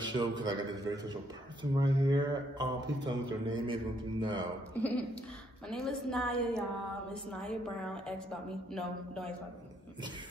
special because I got this very special person right here. Um, please tell me what your name is what you know. My name is Niyah, y'all. Miss Niyah Brown. Ask about me. No, don't ask about me.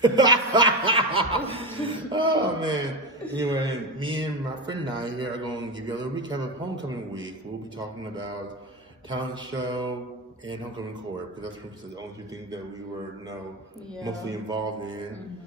oh man. Anyway, me and my friend Niyah here are going to give you a little recap of homecoming week. We'll be talking about talent show and homecoming court because that's the only two things that we were you know Yeah. mostly involved in.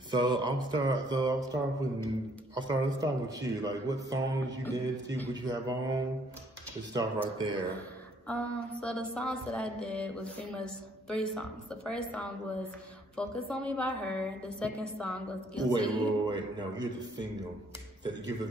So I'll start. So I'll start with. I'll start. Let's start with you. Like, what songs you danced to? What you have on? Let's start right there. Um, so the songs that I did was pretty much three songs. The first song was Focus on Me by her. The second song was Guilty. Wait, wait, wait, wait. No, you're the single. That give it.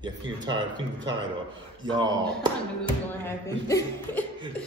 Yeah, sing the title. Sing the title. Y'all. I knew it was gonna happen.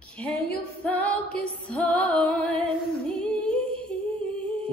Can you focus on me?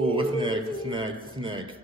Oh, what's next? What's next? What's next?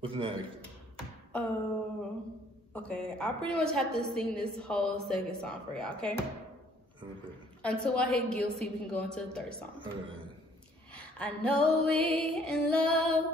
What's next? Oh, okay. I pretty much have to sing this whole second song for y'all, okay? Okay. Until I hit guilty, we can go into the third song. Okay. I know we in love,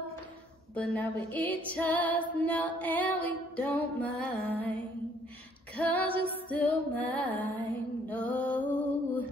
but now we each other now, and we don't mind. Cause you're still mine, no.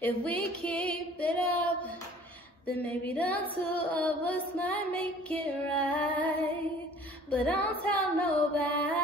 If we keep it up, then maybe the two of us might make it right. But don't tell nobody.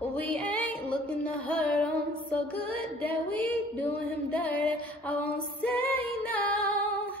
We ain't looking to hurt him so good that we doing him dirty. I won't say no.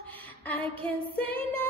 I can't say no.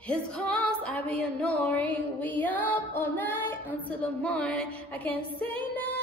His calls I be ignoring. We up all night until the morning. I can't say no.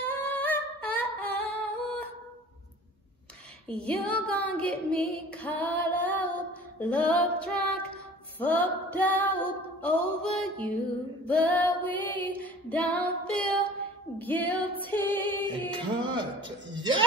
You gon' get me caught up, love drunk, fucked up over you, but we don't feel guilty. Cut. Yes.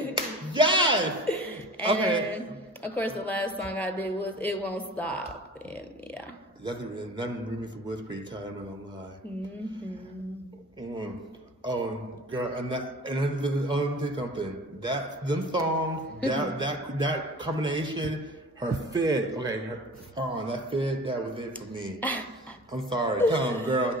yes. Okay. And of course, the last song I did was "It Won't Stop," and yeah. That's a that remix was pretty tight. I'm gonna lie. Mm-hmm. Mm. Oh, girl, and that, and oh, let me say something. That, them songs, that, that, that combination, her fit, okay, her song, that fit, that was it for me. I'm sorry. Tell them, girl.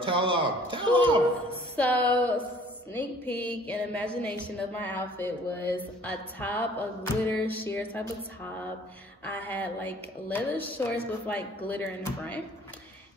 Tell them. Tell them. So, sneak peek and imagination of my outfit was a top, a glitter sheer type of top. I had like leather shorts with like glitter in the front.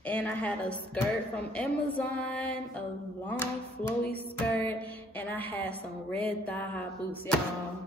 And I had a skirt from Amazon, a long flowy skirt, and I had some red thigh-high boots, y'all.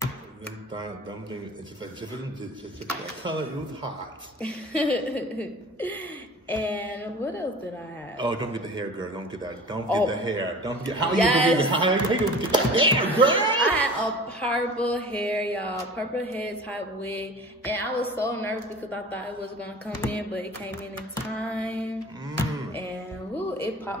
Them, them, them things, it's just like, just, just, just, just that color, it was hot. and what else did I have? Oh, don't get the hair, girl. Don't get that. Don't get Oh. the hair. Don't get, how Yes. you gonna get, how you gonna get the hair, girl? I had a purple hair, y'all, purple hair type wig, and I was so nervous because I thought it was gonna come in, but it came in in time, Mm. and woo, it popped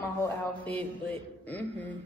my whole outfit. But mm-hmm,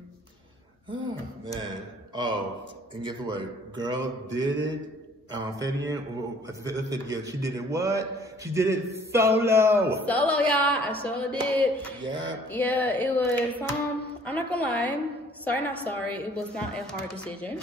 Oh, man. Oh, and guess what? Girl did it. Um. Oh, I said, yeah, she did it what? She did it solo. solo, y'all, I sure did. Yeah. Yeah, it was. Um, I'm not gonna lie. Sorry, not sorry. It was not a hard decision.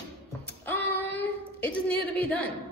Um, it just needed to be done.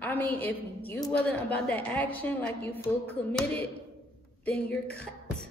I mean, if you wasn't about that action, like you full committed, then you're cut.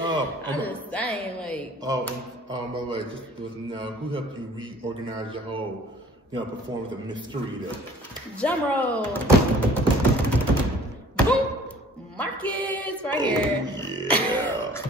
Oh, I'm um, just saying, like, oh, um, by the way, just know who helped you reorganize your whole, you know, performance of mystery Street. drum roll. Boom. Marcus right here. Yeah.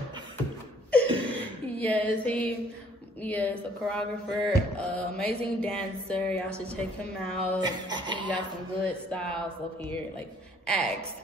Yes, he, yes, a choreographer, uh, amazing dancer. Y'all should check him out. He got some good styles up here. Like, ask.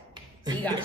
He got you.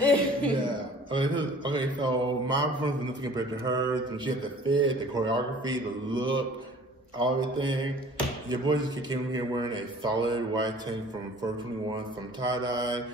yeah. Okay, so, okay, so my performance is nothing compared to hers. And she had the fit, the choreography, the look, all everything. Your boy just came here wearing a solid white tank from Forever 21, some tie-dye,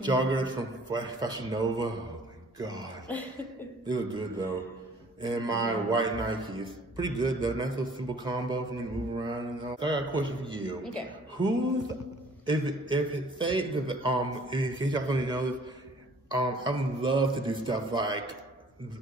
joggers from Fashion Nova. Oh my god. they look good though. And my white Nikes. Pretty good though. Nice little simple combo for me to move around and all. So I got a question for you. Okay. Who's if it, if it say that um in case y'all don't know this, um I would love to do stuff like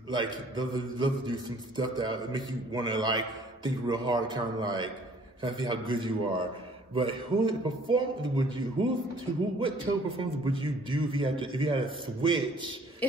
like love love to do some stuff that make you want to like think real hard, kind of like kind of see how good you are. But who perform would you who who what two performance would you do if you had to if you had to switch?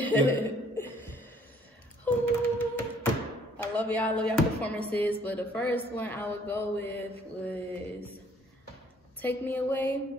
I love y'all, I love y'all performances, but the first one I would go with was Take Me Away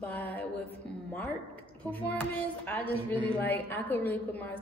by with Mark performance. I just really Mm-hmm. like I could really put my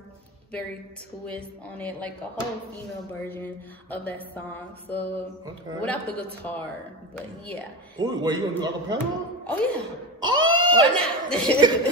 very twist on it, like a whole female version of that song. So Okay. without the guitar, but yeah. Oh, wait, you gonna do acapella? Oh yeah. Oh, Why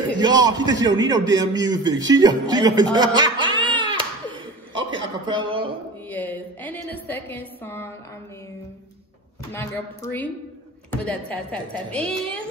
not? Y'all, she said she don't need no damn music. She, she gonna. Uh, okay, acapella. yes. And then the second song, I mean, my girl Pre with that tap tap tap in.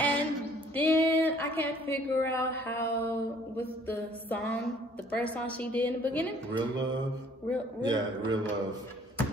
And then I can't figure out how with the song, the first song she did in the beginning. Real love. Real, real, Yeah, real love.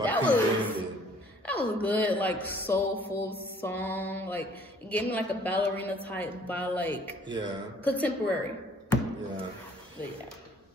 That was-. That was a good, like soulful song. Like it gave me like a ballerina type by like Yeah, contemporary. yeah. But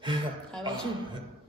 yeah. How about you?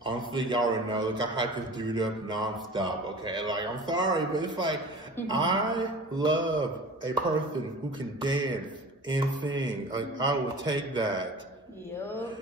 Honestly, y'all already know. Like I hype this dude up nonstop. Okay, like I'm sorry, but it's like I love a person who can dance and sing. Like I would take that. Yup.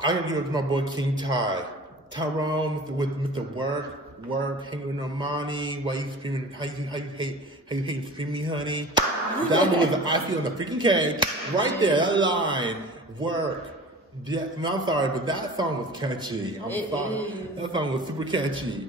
I gotta give it to my boy King Ty. Tyrone with with the work, work, hanging with Normani. Why you screaming? How you how you hate how you hate screaming, honey? That one was the icing on the freaking cake. Right there, that line. Work. Yeah, mean, I'm sorry, but that song was catchy. I'm It sorry. is. That song was super catchy.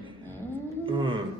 Mm.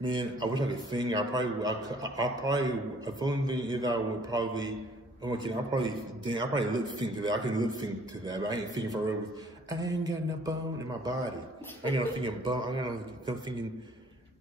Man, I wish I could sing. I probably, I, I probably, the only thing is I would probably, I'm kidding, I probably, dang, I probably lip sync to that. I can lip sync to that, but I ain't singing for real. I ain't got no bone in my body. I ain't got no singing bone. I ain't got no singing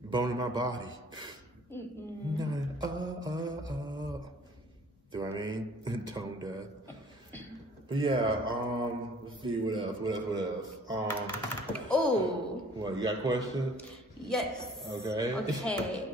bone in my body. None. Uh, uh, uh. Do I mean? Tone deaf. But yeah, um, let's see what else, what else, what else. Um, Oh, what, you got questions? yes. Okay. Okay.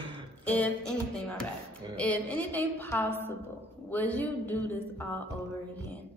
if anything, my bad. Yeah. If anything possible, would you do this all over again?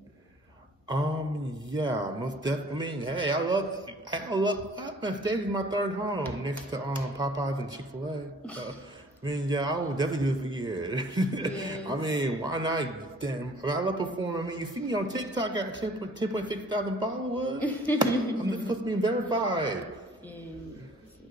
Um, yeah, most definitely. I mean, hey, I love, I love, I stayed in my third home next to um Popeyes and Chick Fil A. So, I mean, yeah, I would definitely do it for again. I mean, why not? Damn, I love performing. I mean, you see me on TikTok, I got 10.6 thousand followers. I'm just supposed to be verified.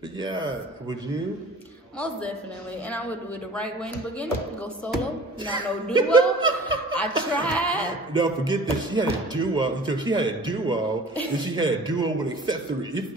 But yeah, would you? Most definitely. And I would do it the right way in the beginning. Go solo. Not no duo. I tried. No, forget this. She had a duo. So she had a duo, and she had a duo with accessories.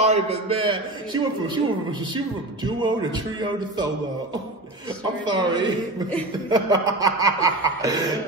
I'm sorry, but man, she went from she went from she went from duo to trio to solo. I'm sorry.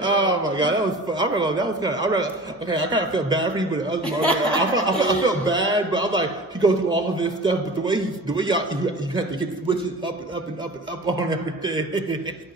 oh my god, that was fun. I'm not gonna, that was kind of I'm not, okay. I kind of felt bad for you, but the other, I, felt, I, felt, I felt bad, but I was like, he goes through all of this stuff, but the way he, the way y'all, you, you have to get switches up and up and up and up on everything.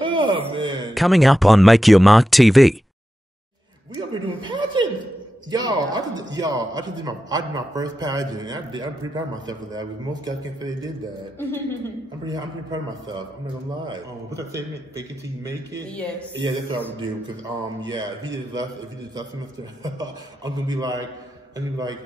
Oh man. Coming up on Make Your Mark TV. We up here doing pageants. Y'all, I just, y'all, I just did my, I did my first pageant. And I did, I'm pretty proud of myself for that. Because most guys can't say they did that. I'm pretty, I'm pretty proud of myself. I'm not gonna lie. Um, what's that statement? Fake it till you make it. Yes. Yeah, that's what I would do. Cause um, yeah, if he did last, if he did last semester, I'm gonna be like, I'm gonna be like,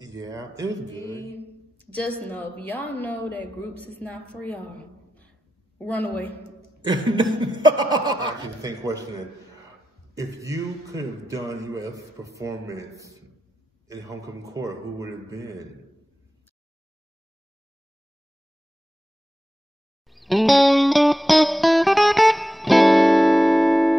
yeah, it was good. Just know, if y'all know that groups is not for y'all, run away. Actually, the same question if you could have done else's performance in homecoming court, who would have been?